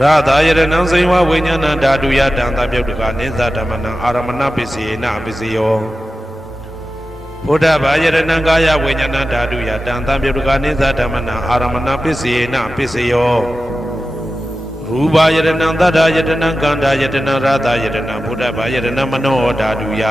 ရသာယရဏံစေဝဝိညာဏဓာတုယတံသပြုတ်တကနိသဓမ္မနံအာရမဏပစ္စေနပစ္စယောဘုဒ္ဓဘာယရဏံကာယဝိညာဏဓာတုယတံသပြုတ်တကနိသဓမ္မနံအာရမဏပစ္စေနပစ္စယောရူပယရဏံသတ္တယတနံကန္တာယတနံရသာယတနံဘုဒ္ဓဘာယရဏံမနောဓာတုယ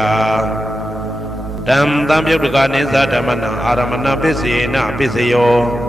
တံသပြုတ်တကနိသဓမ္မနံအာရမဏပစ္စေနပစ္စယော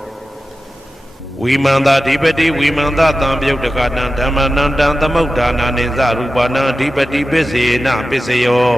ဝိမန္တာဓိပတိဝိမန္တတံပြုတ်တကနံဓမ္မနံတံသမုဋ္ဌာနာနိသရူပနံအဓိပတိပစ္စေနပစ္စယော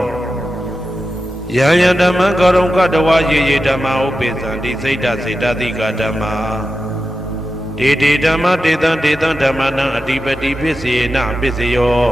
ယံယံဓမ္မကရုံကတဝယေယေဓမ္မဥပိသံတိစိတ်တစေတသိကဓမ္မာတေတေဓမ္မတေတံတေတံဓမ္မနံအဓိပတိပစ္စေနပစ္စယော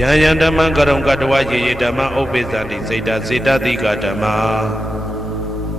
ယံယံဓမ္မကရုံကတဝယေယေဓမ္မဥပိသံတိစိတ်တစေတသိကဓမ္မာ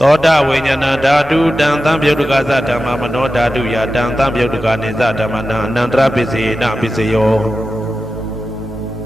သောတဝိညာဏဓာတုတံသံပြုတ်တကသဓမ္မမနောဓာတုယတံသံပြုတ်တကနေသဓမ္မနံအနန္တရပစ္စယေနပစ္စယော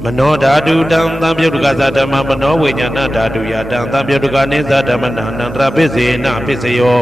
မနောဓာတုတံသံပြုတ်တကသဓမ္မမနောဝိညာဏဓာတုယတံသံပြုတ်တကနေသဓမ္မနံအနန္တရပစ္စယေနပစ္စယော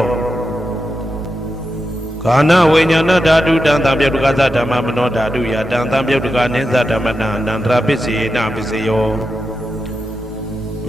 ကာနဝိညာဏဓာတုတံသံပြုတ်တကသဓမ္မမနောဓာတုယတံသံပြုတ်တကနေသဓမ္မနံအနန္တရပစ္စယေနပစ္စယော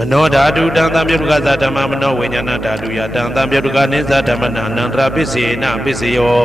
မနောဓာတုတံသံပြုတ်တကသဓမ္မမနောဝိညာဏဓာတုယတံသံပြုတ်တကနေသဓမ္မနံအနန္တရပစ္စယေနပစ္စယော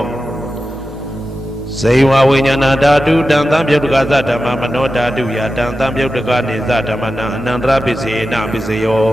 ဇေဝဝိညာဏဓာတုတံသံပြုတ်တကသဓမ္မမနောဓာတုယတံသံပြုတ်တကနေသဓမ္မနံအနန္တရပစ္စယေနပစ္စယော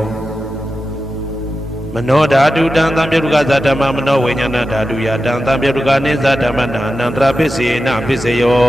မနောဓာတုတံသံပြုတ်တကသဓမ္မမနောဝိညာဏဓာတုယတံသံပြုတ်တကနေသဓမ္မနံအနန္တရပစ္စယေနပစ္စယော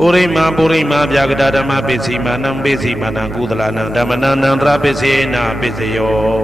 ပုရိမာပုရိမာဗျာကတဓမ္မပိစီမာနံပိစီမာနံကုသလနံဓမ္မနံအနန္တရပစ္စေနပစ္စယော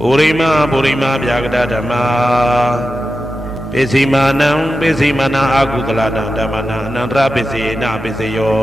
ပုရိမာပုရိမာဗျာကတဓမ္မပိစီမာနံပိစီမာနံအာကုသလနံဓမ္မနံအနန္တရပစ္စေနပစ္စယော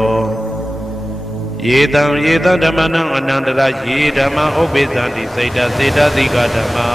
ယေတံယေတံဓမ္မနံအနန္တရယေဓမ္မဥပ္ပေသံတိစေတစေတသိကဓမ္မာ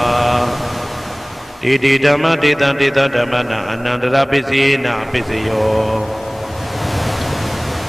တေတိဓမ္မတေတံတေတံဓမ္မနံအနန္တရပစ္စေနပစ္စယော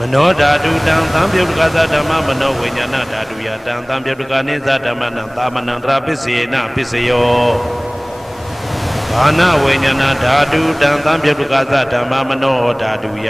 မနောဓာတုတံသံပြုတ်ကသဓမ္မမနောဝိညာဏဓာတုယတံသံပြုတ်ကနိသဓမ္မနံသာမဏံတရာပစ္စေနပစ္စယောဘာနဝိညာဏဓာတုတံသံပြုတ်ကသဓမ္မမနောဓာတုယ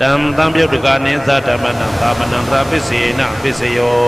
တံသံပြုတ်ကနိသဓမ္မနံသာမဏံတရာပစ္စေနပစ္စယော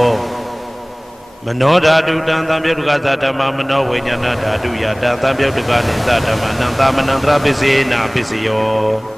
မနောဓာတုတံသံပြုတ်ကသဓမ္မမနောဝိညာဏဓာတုယတံသံပြုတ်ကနိသဓမ္မနံသာမဏံတရာပစ္စေနပစ္စယော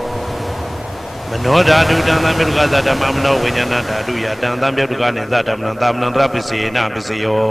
မနောဓာတုတံသံမြုကသဓမ္မမနောဝိညာဏဓာတုယတံသံမြုကနိသဓမ္မနံသာမဏံတရပစ္စေနပစ္စယော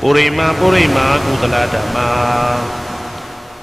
ပုရိမာပုရိမာကုသလဓမ္မာ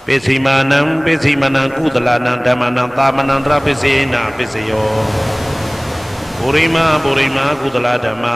ပိစီမာနံပိစီမနံကုသလနံဓမ္မနံသာမဏံတရပစ္စေနပစ္စယောပုရိမာပုရိမာကုသလဓမ္မာ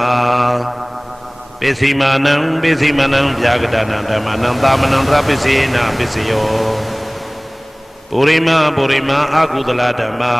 ပိစီမာနံပိစီမနံဗျာကတနံဓမ္မနံသာမဏံတရပစ္စေနပစ္စယော ပုရိမပုရိမအာကုသလဓမ္မာ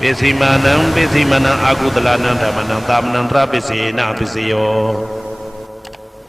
ပိစီမာနံပိစီမနံအာကုသလနံဓမ္မနံသာမဏံတရပိစေနပိစယော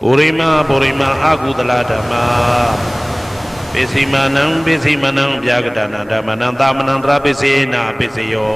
ပုရိမပုရိမအာကုသလဓမ္မာပိစီမာနံပိစီမနံဗျာကတနာဓမ္မနံသာမဏံတရပိစေနပိစယော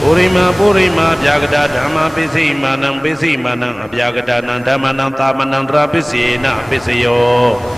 ပုရိမပုရိမဗျာကတာဓမ္မာပိစိမာနံပိစိမာနံအဗျာကတာနံဓမ္မနံသာမဏံတရပိစေနပိစယော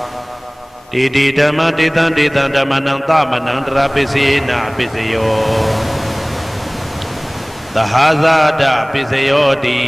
တေတိဓမ္မတေတံတေတံဓမ္မနံသမနံတရာပစ္စေနပစ္စယောသဟာဇာတပစ္စယောတိ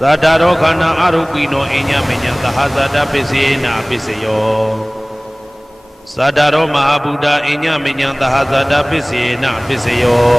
သတ္တရောခန္ဓာအရုပိနောအညမညံသဟာဇာတပစ္စေနပစ္စယောသတ္တရောမဟာဗုဒ္ဓအညမညံသဟာဇာတပစ္စေနပစ္စယော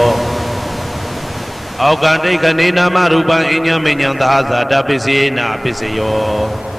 အောက်ကတိတ်ကနေနာမရူပံအညမညံသဟာဇာတပစ္စေနပစ္စယော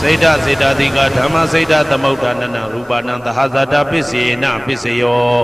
စေတစေတတိကဓမ္မစေတသမုဋ္ဌာနနရူပနံသဟဇာတပစ္စေနပစ္စယော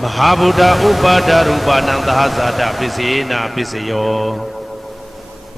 မဟာဗုဒ္ဓဥပါဒရူပနံသဟဇာတပစ္စေနပစ္စယော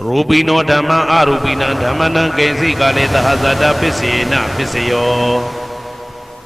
ရူပိနောဓမ္မအရူပိနံဓမ္မနံကိဉ္စီကလေသဟဇာတပစ္စေနပစ္စယော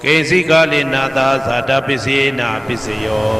ကိဉ္စိကာလေနာသာဇာတပစ္စေနာပစ္စယော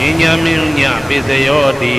အညမင်းညပစ္စယောတိ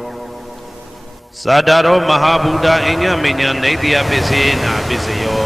သတ္တရောမဟာဗုဒ္ဓအညမေညံနေတယပစ္စယေနပစ္စယော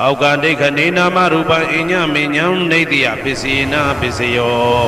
အောက်ကဒိဋ္ဌနေနာမရူပံအညမေညံနေတယပစ္စယေနပစ္စယော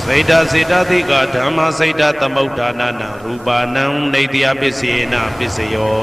စေတစေတသိကဓမ္မစေတသမုဋ္ဌာနာနရူပါဏံနေတယပစ္စယေနပစ္စယော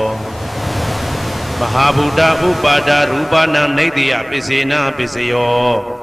မဟာဗုဒ္ဓဥပါဒရူပနာနေတယပစ္စေနာပစ္စယော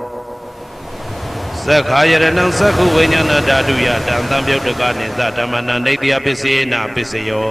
သက္ခာယရဏံသက္ခုဝိညာဏဓာတုယတံတံပြုတ်တကနိသဓမ္မနာနေတယပစ္စေနာပစ္စယော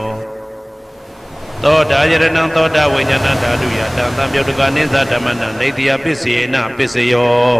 သောတာယရဏံသောတာဝိညာဏဓာတုယတံတံပြုတ်တကနိသဓမ္မနာနေတယပစ္စေနာပစ္စယော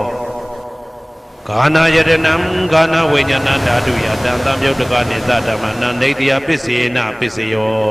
ဂာနာယရဏံဂာနာဝိညာဏဓာတုယတံတံပြုတ်တကနိသဓမ္မနာနေတယပစ္စေနာပစ္စယော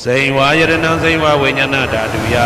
စိန်ဝါယရဏံစိန်ဝါဝိညာဏဓာတုယ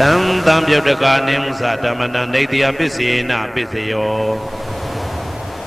တံတံပြုတ်တကာနိမသဓမ္မနံနေတယပစ္စေနပစ္စယော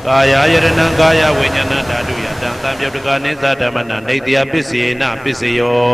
ကာယယရဏံကာယဝိညာဏဓာတုယတံတံပြုတ်တကာနိသဓမ္မနံနေတယပစ္စေနပစ္စယော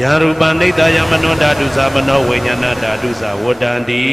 ယရူပနိတယမနောဓာတုသမနောဝိညာဏဓာတုသဝတ္တန္တိ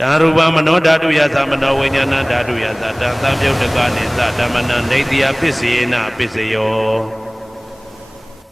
တာရူပမနောဓာတုယသမနောဝိညာဏဓာတုယသတံသံပြုတ်တကနိသဓမ္မနံနေတယပစ္စေနပစ္စယော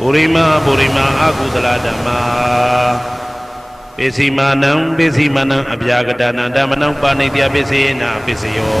ပုရိမာပုရိမာအာကုသလဓမ္မာပိစီမာနံပိစီမာနံအပြာကတနာဓမ္မနံပါဏိတယပစ္စေနပစ္စယော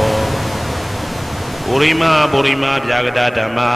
ပုရိမာပုရိမာအပြာကတဓမ္မာ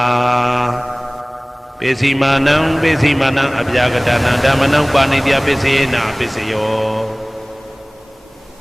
ပိစီမာနံပိစီမာနံအပြာကတနာဓမ္မနံပါဏိတယပစ္စေနပစ္စယော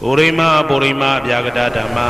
ပုရိမာပုရိမာအပြာကတဓမ္မာ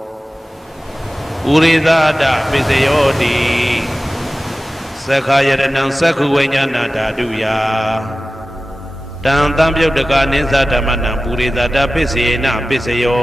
ဥရိသဒပစ္စယောတိသက္ခာယရဏံသက္ခုဝိညာဏဓာတုယတံတံပြုတ်တကနိသဓမ္မနံပုရိသတာပစ္စေနပစ္စယော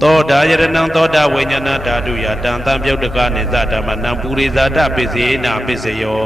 သောတာယရဏံသောတာဝိညာဏဓာတုယတံတံပြုတ်တကနိသဓမ္မနံပုရိသတာပစ္စေနပစ္စယော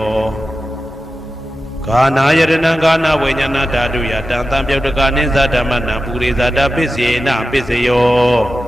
ဂာနာယရဏံဂာနာဝိညာဏဓာတုယတံတံပြုတ်တကနိသဓမ္မနံပုရိသတာပစ္စေနပစ္စယော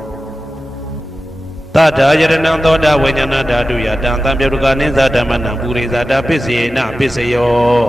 တထာယရဏံသောတာဝိညာဏဓာတုယတံတံပြုတ်ကနိသဓမ္မနံပုရိသတာပစ္စေနပစ္စယော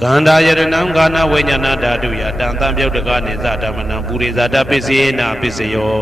ကန္တာယရဏံကာနဝိညာဏဓာတုယတံတံပြုတ်ကနိသဓမ္မနံပုရိသတာပစ္စေနပစ္စယော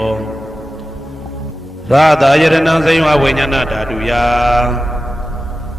ရာသာယရဏံစိဝဝိညာဏဓာတုယ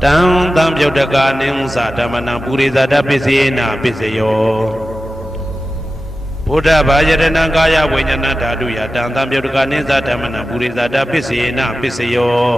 တံတံပြုတ်တကာနိဥ္စဓမ္မနံပုရိသတပစ္စေနပစ္စယော ဘုဒ္ဓဘာယရဏံကာယဝိညာဏဓာတုယတံတံပြုတ်တကာနိသဓမ္မနံပုရိသတပစ္စေနပစ္စယော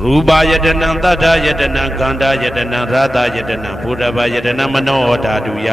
ရူပယတနံတတ္ထယတနံခန္ဓာယတနံရာသယတနံဘုဒ္ဓဘာယတနံမနောဓာတုယ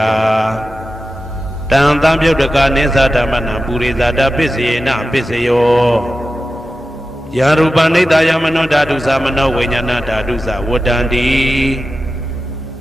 တံတံပြုတ်တကာနိသဓမ္မနံပုရိသတပစ္စေနပစ္စယောယာရူပနိတယမနောဓာတုသမနောဝိညာဏဓာတုသဝတ္တန္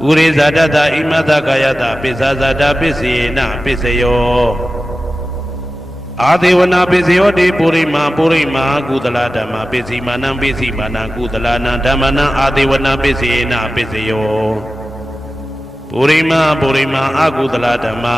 ပုရိဇာတတဣမတကာယတပိစ္ဆာဇာတပစ္စေနပစ္စယောအာဒေဝနာပစ္စယောတိပုရိမာပုရိမာကုသလဓမ္မပစ္စည်းမာနံပစ္စည်းမာနံကုသလနံဓမ္မနံအာဒေဝနာပစ္စေနပစ္စယောပုရိမာပုရိမာအကုသလဓမ္မာ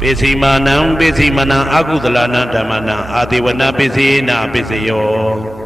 ပိစီမာနံပိစီမနံအကုသလနံဓမ္မနံအာတိဝနပိစီနာပိစယော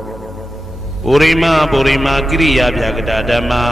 ပုရိမပုရိမကိရိယာပြကတာဓမ္မာ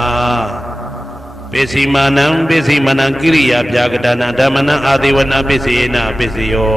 ပိစီမာနံပိစီမနံကိရိယာပြကတာနံဓမ္မနံအာတိဝနပိစီနာပိစယော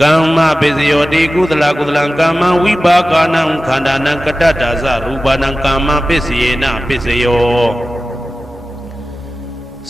ကမ္မပိစယောတိကုသလကုသလံကာမဝိပါကာနံခန္ဓာနံကတ္တတာသရူပနံကာမပိစီနာပိစယော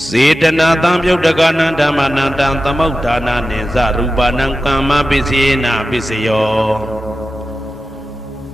စေတနာတံပြုတ်တကနံဓမ္မနံတံသမုဋ္ဌာနာနိသရူပနံကမ္မပစ္စေနာပစ္စယော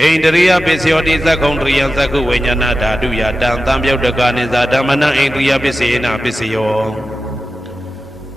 ဣန္ဒရိယပစ္စယောတိသက္ကုံတရိယသက္ကုဝိညာဏဓာတုယတံသံပြုတ်တကနိသဓမ္မနံဣန္ဒရိယပစ္စေနပစ္စယော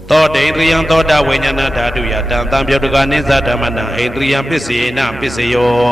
သောတေန္ဒရိယသောတာဝိညာဏဓာတုယတံသံပြုတ်တကနိသဓမ္မနံဣန္ဒရိယပစ္စေနပစ္စယော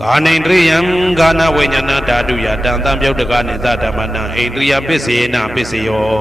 ကာနိန္ဒရိယံဂာနဝိညာဏဓာတုယတံတံပြုတ်တကနိသဓမ္မနံဣန္ဒရိယပစ္စေနပစ္စယော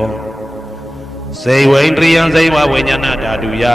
စေဝိန္ဒရိယံစေဝဝိညာဏဓာတုယ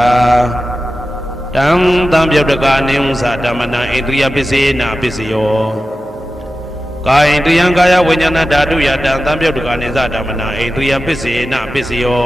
တံတံပြုတ်တကနိဥ္စဓမ္မနံဣန္ဒရိယပစ္စေနပစ္စယောကာယန္တယံကာယဝိညာဏဓာတုယတံတံပြုတ်တကနိသဓမ္မနံဣန္ဒရိယပစ္စေနပစ္စယော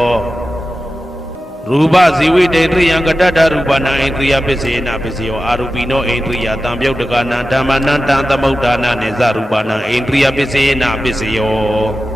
ရူပဇီဝိတေတရိယံကတ္တတရူပနာဣန္ဒြိယပစ္စေနပစ္စယောအာရူပိနောဣန္ဒြိယတံပြုတ်တကနာဓမ္မနံတံသမုဋ္ဌာနာနိဇရူပနာဣန္ဒြိယပစ္စေနပစ္စယော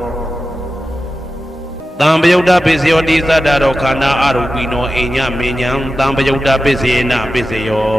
တံပယုတ်တပိစယောတိသတ္တရောခန္ဓာအရူပိနောအိညမေညံတံပယုတ်တပိစေနပိစယော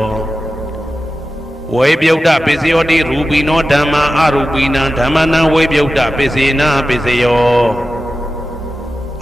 ဝေပြုတ်တပိစယောတိရူပိနောဓမ္မာအရူပိနံဓမ္မနံဝေပြုတ်တပိစေနပိစယော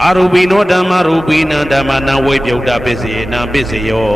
အရူပိနောဓမ္မရူပိနံဓမ္မနံဝေပြုတ်တပိစေနပိစယော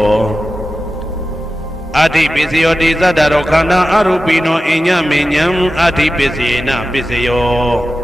အဋ္ဌိပစ္စယောတိသတ္တရောခန္ဓာအရူပိနောအညမေညံအဋ္ဌိပစ္စယေနပစ္စယော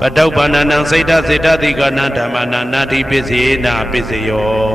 ပတုပ္ပန္နံစိတ်တစိတ်တတိကနံဓမ္မနာနာတိပစ္စယေနာပစ္စယော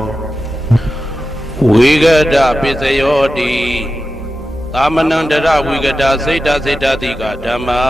ဝိဂဒပစ္စယောတိသာမဏံတရဝိဂဒစိတ်တစိတ်တတိကဓမ္မာ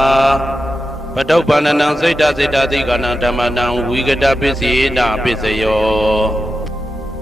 ပတုပ္ပန္နံစိတ်တစိတ်တတိကနံဓမ္မနာဝိဂဒပစ္စယေနာပစ္စယော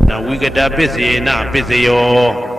နဝိဂဒပစ္စယေနာပစ္စယော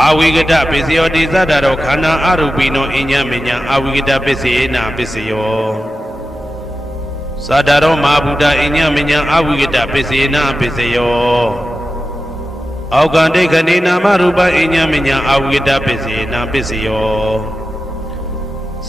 အာဝိကတပစ္စယောတိသတ္တရောခန္ဓာအရူပိနောအညမညအာဝိကတပစ္စယေနာပစ္စယောသတ္တရောမဟာဗုဒ္ဓအညမညအာဝိကတပစ္စယေနာပစ္စယောအောက်ကံဒိဋ္ဌနေနာမရူပအညမညအာဝိကတပစ္စယေနာပစ္စယော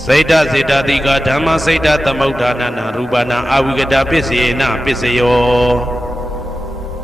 စိတ်တစေတတိကဓမ္မစိတ်တသမုဋ္ဌာနနာရူပနာအာဝိကတပစ္စယေနာပစ္စယော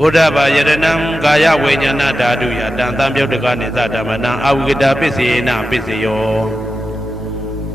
ဘုဒ္ဓဘာယရဏံကာယဝိညာဏဓာတုယတံတံပြုတ်တကနိသဓမ္မနံအဝိကတပစ္စေနပစ္စယော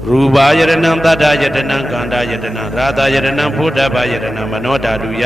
ရူပါယရဏံတတ္ထယတနံကန္တာယတနံရာသယရဏံဘုဒ္ဓဘာယရဏံမနောဓာတုယ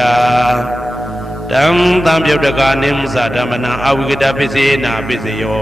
တံတံပြုတ်တကနိမသဓမ္မနံအဝိကတပစ္စေနပစ္စယော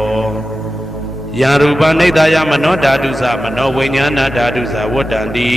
ယံရူပနိဒာယမနောဓာတုသမနောဝိညာဏဓာတုသဝတ္တံတိ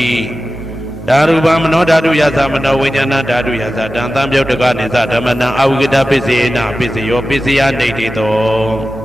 ဓာရူပမနောဓာတုယသမနောဝိညာဏဓာတုယသတံတံပြုတ်တကနိသဓမ္မနံအဝိကတပစ္စေနပစ္စယောပစ္စယနေတိတော